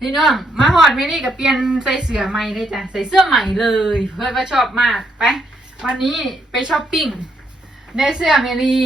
พี่น้องมาหอดไม่นี่กับเปลี่ยนใส่เสื้อใหม่เลยจ้ะใส่เสื้อใหม่เลย เพื่อนว่าชอบมากไปวันนี้ไปช้อปปิ้งได้เสื้อเมลี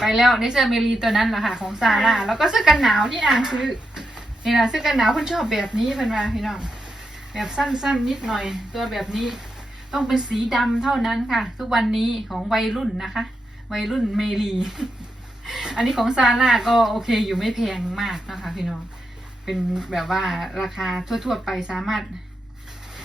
ไปแล้วได้เสื้อเมลีตัวนั้นแหละค่ะของซาร่าแล้วก็เสื้อกันหนาวที่นางซื้อนี่แหละเสื้อกันหนาวเพื่อนชอบแบบนี้เป็นมาพี่น้องแบบสั้นๆ นิดหน่อย ตัวแบบนี้ต้องเป็นสีดำเท่านั้นค่ะ ทุกวันนี้ของวัยรุ่นนะคะ วัยรุ่นเมลี อันนี้ของซาร่าก็โอเคอยู่ไม่แพงมากนะคะพี่น้อง เป็นแบบว่าราคาทั่ว ๆ ไปสามารถ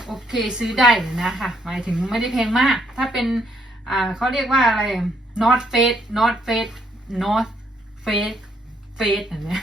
โอเคซื้อได้นะคะหมายถึงไม่ได้แพงมาก ถ้าเป็นอ่าเขาเรียกว่าอะไร not face not face not face face อย่างเนี้ย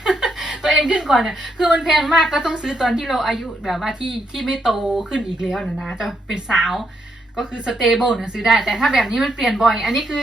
ตัวเองขึ้นก่อนเนี่ยคือมันแพงมากก็ต้องซื้อตอนที่เราอายุแบบว่าที่ที่ไม่โตขึ้นอีกแล้วนะนะจะเป็นสาวก็คือ stable เนี่ยซื้อได้ แต่ถ้าแบบนี้มันเปลี่ยนบ่อย อันนี้คือ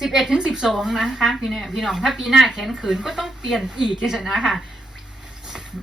สิบเอ็ดถึงสิบสองนะคะพี่เนี่ยพี่น้องถ้าปีหน้าแขนขืนก็ต้องเปลี่ยนอีกเฉยๆนะค่ะ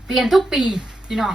เปลี่ยนทุกปีพี่น้อง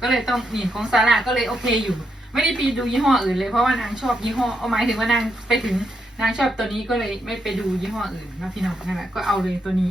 ก็เลยต้องนี่ของซาร่าก็เลยโอเคอยู่ ไม่ได้ไปดูยี่ห้ออื่นเลยเพราะว่านางชอบยี่ห้อเอาหมายถึงว่านางไปถึงนางชอบตัวนี้ก็เลยไม่ไปดูยี่ห้ออื่นนะพี่น้องนั่นแหละก็เอาเลยตัวนี้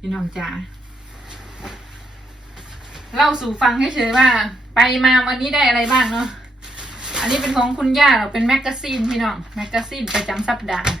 พี่น้องจ๋าเล่าสู่ฟังให้เฉยว่า ไปมาวันนี้ได้อะไรบ้างเนาะอันนี้เป็นของคุณย่าเราเป็นแมกกาซีนพี่น้องแมกกาซีนประจำสัปดาห์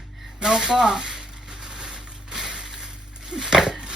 แล้วก็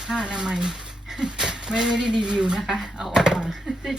ผ้าอนามัย ไม่ไม่ได้รีวิวนะคะ เอาออกมา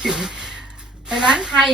เฉยๆไปร้านไทย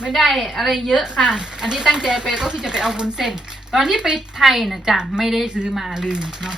ไม่ได้อะไรเยอะค่ะ อันที่ตั้งใจไปก็คือจะไปเอาวุ้นเส้น ตอนที่ไปไทยนะจ้ะไม่ได้ซื้อมาลืมเนาะ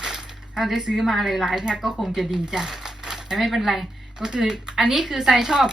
ถ้าได้ซื้อมาหลายๆแพ็คก็คงจะดีจ้ะ แต่ไม่เป็นไร ก็คืออันนี้คือไซชอบ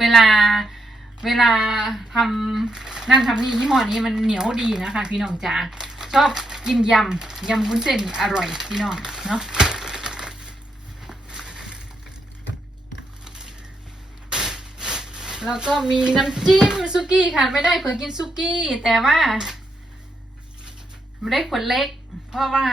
เวลาเวลาทำนั่นทำนี่ยี่ห้อนี้มันเหนียวดีนะคะ พี่น้องจ๋าชอบกินยำยำวุ้นเส้นอร่อยพี่น้องเนาะ แล้วก็มีน้ำจิ้มซุกี้ค่ะไม่ได้เผื่อกินซุกี้ แต่ว่าไม่ได้ขวดเล็ก เพราะว่า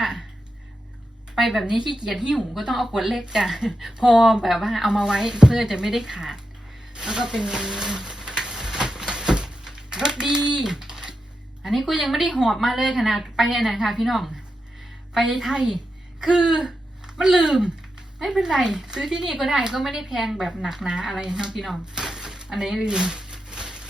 ไปแบบนี้ขี้เกียจหิ้วก็ต้องเอาขวดเล็กจ้ะพอแบบว่าเอามาไว้เพื่อจะไม่ได้ขาด แล้วก็เป็นรสดี อันนี้ก็ยังไม่ได้หอบมาเลยขนาดไปไหนค่ะพี่น้อง ไปไทย คือมันลืม ไม่เป็นไร ซื้อที่นี่ก็ได้ก็ไม่ได้แพงแบบหนักหนาอะไรนะพี่น้อง อันนี้ลืม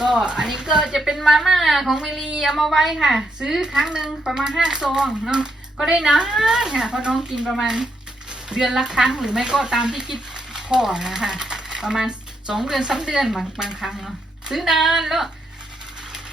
ก็อันนี้ก็จะเป็นมาม่าของเมลีเอามาไว้ค่ะ ซื้อครั้งหนึ่งประมาณห้าซองเนาะก็ได้นานค่ะเพราะน้องกินประมาณเดือนละครั้งหรือไม่ก็ตามที่คิดพ่อนะคะประมาณสองเดือนสามเดือนบางบางครั้งเนาะซื้อนานแล้ว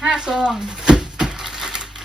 ห้าซอง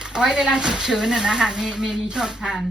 เอาไว้เวลาฉุกเฉินน่ะนะคะเมเมลีชอบทาน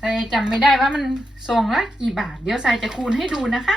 แต่จำไม่ได้ว่ามันซองละกี่บาท เดี๋ยวใส่จะคูณให้ดูนะคะ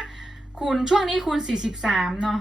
คูณช่วงนี้คูณสี่สิบสามเนาะ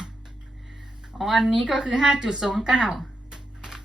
อ๋ออันนี้ก็คือห้าจุดสองเก้า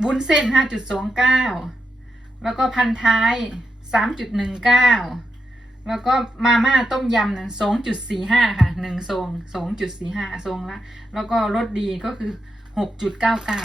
วุ้นเส้นห้าจุดสองเก้าแล้วก็พันท้ายสามจุดหนึ่งเก้าแล้วก็มาม่าต้มยำนะสองจุดสี่ห้าค่ะหนึ่งซองสองจุดสี่ห้าซองละ แล้วก็รสดีก็คือหกจุดเก้าเก้า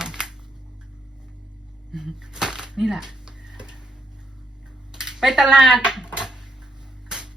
นี่แหละ ไปตลาด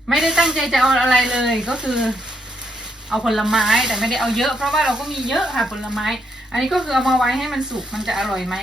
ไม่ได้ตั้งใจจะเอาอะไรเลยก็คือ เอาผลไม้แต่ไม่ได้เอาเยอะ เพราะว่าเราก็มีเยอะค่ะผลไม้ อันนี้ก็คือเอามาไว้ให้มันสุกมันจะอร่อยไหม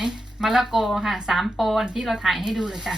มะละกอค่ะสามปอนที่เราถ่ายให้ดูเลยจ้ะ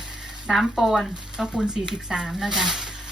สามปอนก็คูณสี่สิบสามนะจ๊ะ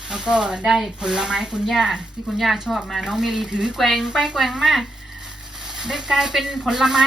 แล้วก็ได้ผลไม้คุณย่าที่คุณย่าชอบมาน้องเมลีถือแกว่งไปแกว่งมาได้กลายเป็นผลไม้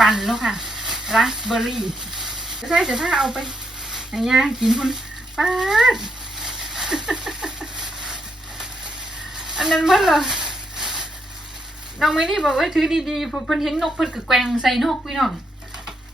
ปั่นแล้วค่ะราสเบอร์รี่ไม่ใช่แต่ถ้าเอาไปให้ย่ากินคุณป้า อันนั้นเพิ่นเหรอน้องไม่นี่บอกว่าถือดีๆเพราะเพิ่นเห็นนกเพิ่นก็แกว่งใส่นกพี่น้อง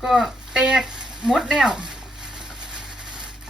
ก็แตกหมดแล้ว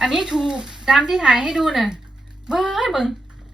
อันนี้ถูกตามที่ถ่ายให้ดูน่ะเบ้ยเบิ่ง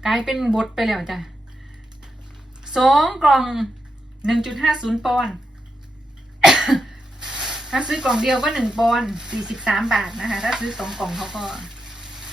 กลายเป็นบทไปแล้วจ้ะสองกล่องหนึ่งจุดห้าศูนย์ปอนด์ถ้าซื้อกล่องเดียวก็หนึ่งปอนด์สี่สิบสามบาทนะคะ ถ้าซื้อสองกล่องเขาก็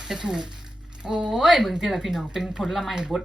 จะถูก โอ้ยเบิ่งทีละพี่น้องเป็นผลไม้บด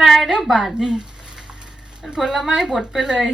นายเด้อบาทนี่มันผลไม้บดไปเลย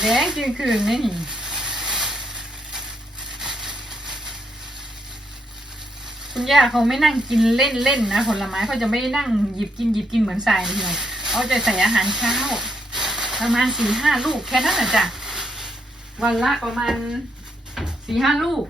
แดงจึงคืนนี่นี่คุณย่าเขาไม่นั่งกินเล่นเล่นๆนะผลไม้เขาจะไม่นั่งหยิบกินหยิบกินเหมือนทรายเลยเขาจะใส่อาหารเช้า ประมาณสี่ห้าลูกแค่นั้นแหละจ้ะ วันละประมาณสี่ห้าลูก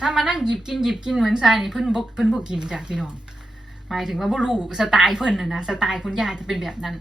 ถ้ามานั่งหยิบกินหยิบกินเหมือนทรายนี่เพิ่นบกเพิ่นบกกินจ้ะพี่น้อง หมายถึงว่าบ่รู้สไตล์เพิ่นนะนะสไตล์คุณยายจะเป็นแบบนั้น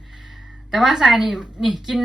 แต่ว่าทรายนี่นี่กิน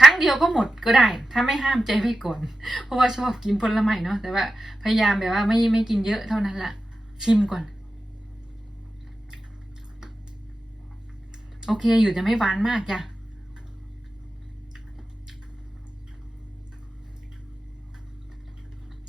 ครั้งเดียวก็หมดก็ได้ ถ้าไม่ห้ามใจไว้ก่อน เพราะว่าชอบกินผลไม้เนาะแต่ว่าพยายามแบบว่าไม่ไม่กินเยอะเท่านั้นละชิมก่อน โอเคอยู่แต่ไม่หวานมากจ้ะ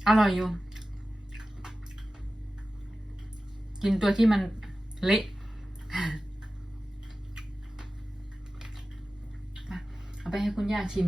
อร่อยอยู่ กินตัวที่มันเละมาเอาไปให้คุณย่าชิม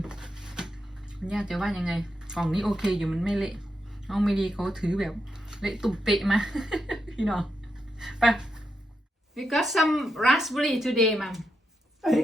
คุณย่าจะว่ายังไง กล่องนี้โอเคอยู่มันไม่เละ น้องเมดีเขาถือแบบ เละตุ่มเปะมา พี่น้อง ไป we got some raspberry today ma'am Hey,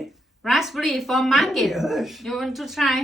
raspberry from market yes. you want to try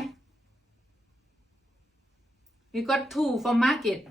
we got two from market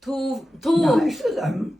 two two Nice of them.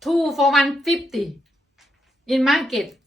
two for one fifty in market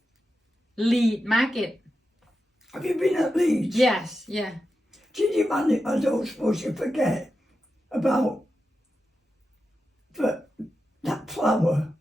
lead market Have you been at Leeds? yes yeah Did you manage? I don't suppose you forget about the, that flower.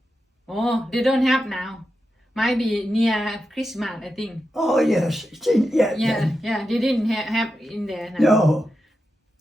oh they don't have now might be near christmas i think Oh yes, it's in yeah. yeah yeah they didn't ha- have in there now No.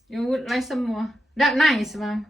You would like some more? That nice, ma'am.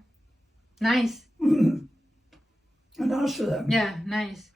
Nice. and also, them. Yeah, nice.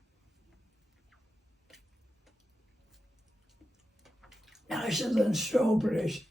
Nicer than strawberries.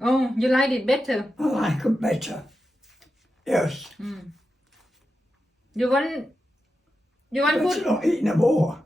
Oh, you like it better? I like it better. Yes. Mm. You want you want That's put not eating a all.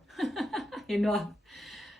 you know.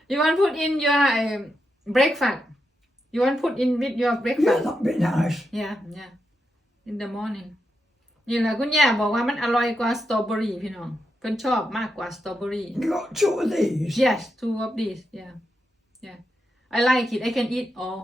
You want put in your um, breakfast. you want put in with your Yeah, breakfast that'd be nice. yeah yeah in the morning นี่แหละคุณย่าบอกว่ามันอร่อยกว่าสตรอเบอรี่พี่น้องเพิ่นชอบมากกว่าสตรอเบอรี่ You got two of these. yes two of these yeah yeah I like it I can eat all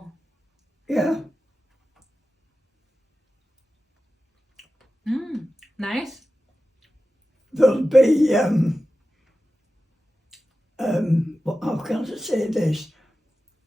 Yeah. mm, nice There'll be um um what how can I say this?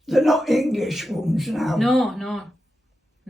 They're not English ones now. no no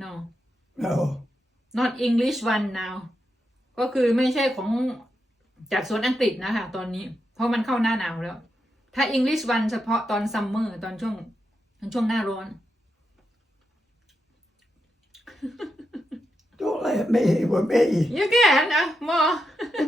no No. not English one now ก็คือไม่ใช่ของจากสวนอังกฤษนะคะตอนนี้ เพราะมันเข้าหน้าหนาวแล้ว ถ้า English one เฉพาะตอนซัมเมอร์ตอนช่วงตอนช่วงหน้าร้อน Don't let me with me. เยอะแก่นะหมอ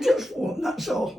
Just one, that's all.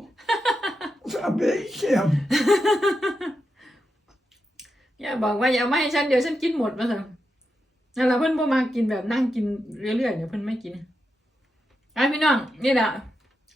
So I beat him. อย่าบอกว่าอย่าเอามาให้ฉันเดี๋ยวฉันกินหมดมาสินั่นแหละเพื่อนพอมากินแบบนั่งกินเรื่อยๆเดี๋ยวเพื่อนไม่กินอะพี่น้องนี่แหละ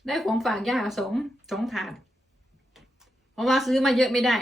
ได้ของฝากย่าสองสองถาด เพราะว่าซื้อมาเยอะไม่ได้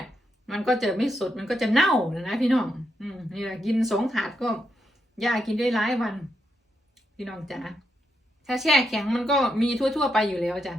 มันก็จะไม่สดมันก็จะเน่านะนะพี่น้อง อืมนี่แหละกินสองถาดก็ย่ากินได้หลายวัน พี่น้องจ๋าถ้าแช่แข็งมันก็มีทั่ว ๆ ไปอยู่แล้วจ้ะ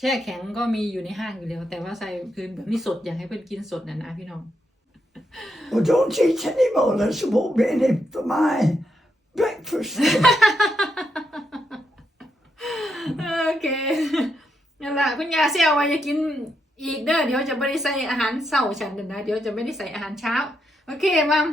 แช่แข็งก็มีอยู่ในห้างอยู่แล้ว แต่ว่าใส่คือแบบนี้สดอยากให้เพื่อนกินสดนะนะพี่น้อง Well, don't eat any more. There's won't be any for my breakfast. โอเคนั่นแหละคุณยาเซียวว่าอย่ากินอีกเด้อเดี๋ยวจะไม่ได้ใส่อาหารเช้าฉันเดี๋ยวนะเดี๋ยวจะไม่ได้ใส่อาหารเช้า โอเคมัม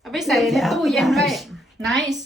เอาไปใส่ในตู้เย็นไว้ nice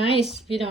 nice พี่น้อง